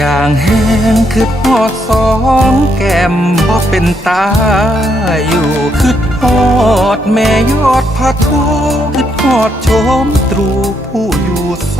อย่างแห้งคือหอดสองแก้มบ่เป็นตาอยู่คือหอดแม่ยอดพระทูคือหอดชมตรูผู้อยู่แส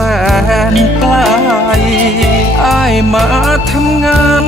นไกลอ้ายมาทำงาน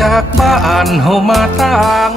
จากบ้านเฮามาตั้ง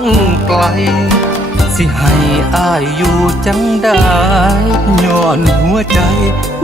ไกล สิให้อายอยู่จังได้ย้อนหัวใจ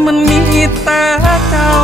มันมีแต่เจ้า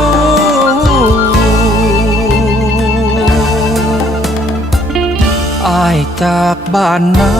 อายจากบ้านนา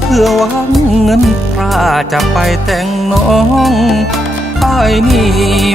เพื่อหวังเงินตราจะไปแต่งน้องอายนี่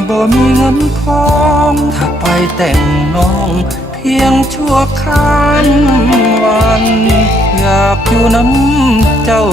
บ่มีเงินทองถ้าไปแต่งน้อง เพียงชั่วข้ามวัน อยากอยู่น้ำเจ้า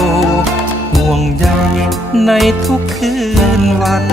ห่วงใยในทุกคืนวัน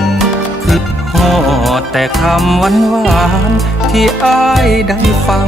คือหอดแต่คำหวานหวานที่อ้ายได้ฟัง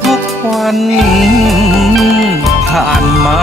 ทุกวัน ผ่านมา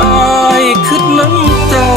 อ้ายคิดน้ำเจ้า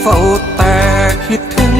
เฝ้าแต่คิดถึง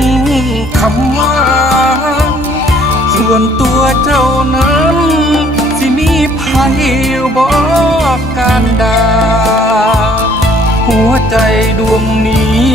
คำหวานส่วนตัวเจ้านั้นสิมีภัยบอกการดา หัวใจดวงนี้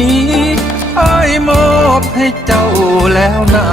อ้ายมอบให้เจ้าแล้วนา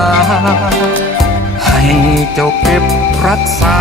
ให้เจ้าเก็บรักษา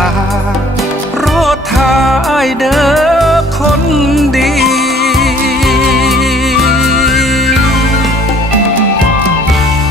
รอทายเด้อคนดี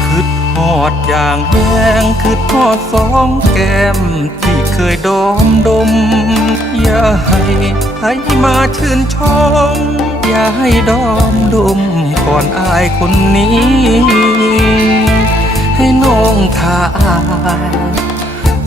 คือทอดอย่างแห้งคือทอดสองแก้มที่เคยดมดม อย่าให้ให้มาชื่นชม อย่าให้ดอมดมก่อนอายคนนี้ ให้น้องทาอาย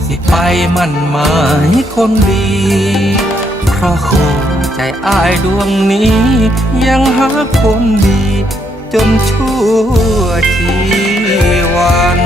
สิไปมันหมายคนดี เพราะหัวใจอายดวงนี้ ยังหาคนดี จนชั่วชีวัน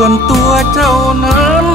ส่วนตัวเจ้านั้น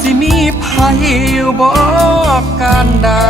สิมีภัยบอกการดา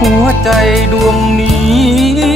หัวใจดวงนี้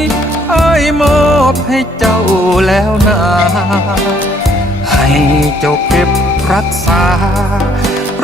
อ้มอบให้เจ้าแล้วนาให้เจ้าเก็บรักษา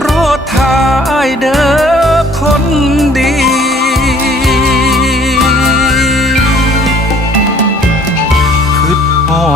รอทายเด้อคนดี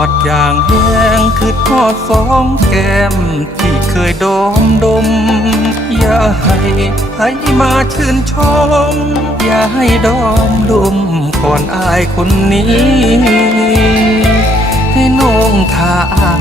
ดอย่างแห้งคือทอดสองแก้ม ที่เคยดมดม อย่าให้ให้มาชื่นชม อย่าให้ดอมดมก่อนอายคนนี้ ให้น้องทาอา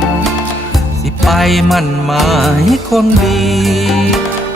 ยสิไปมันหมายคนดี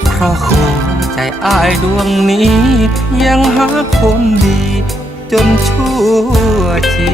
เพราะหัวใจอายดวงนี้ ยังหาคนดี จนชั่วชี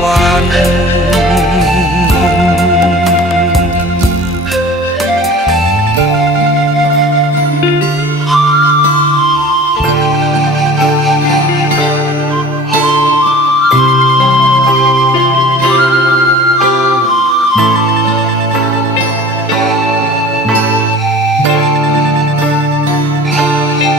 วัน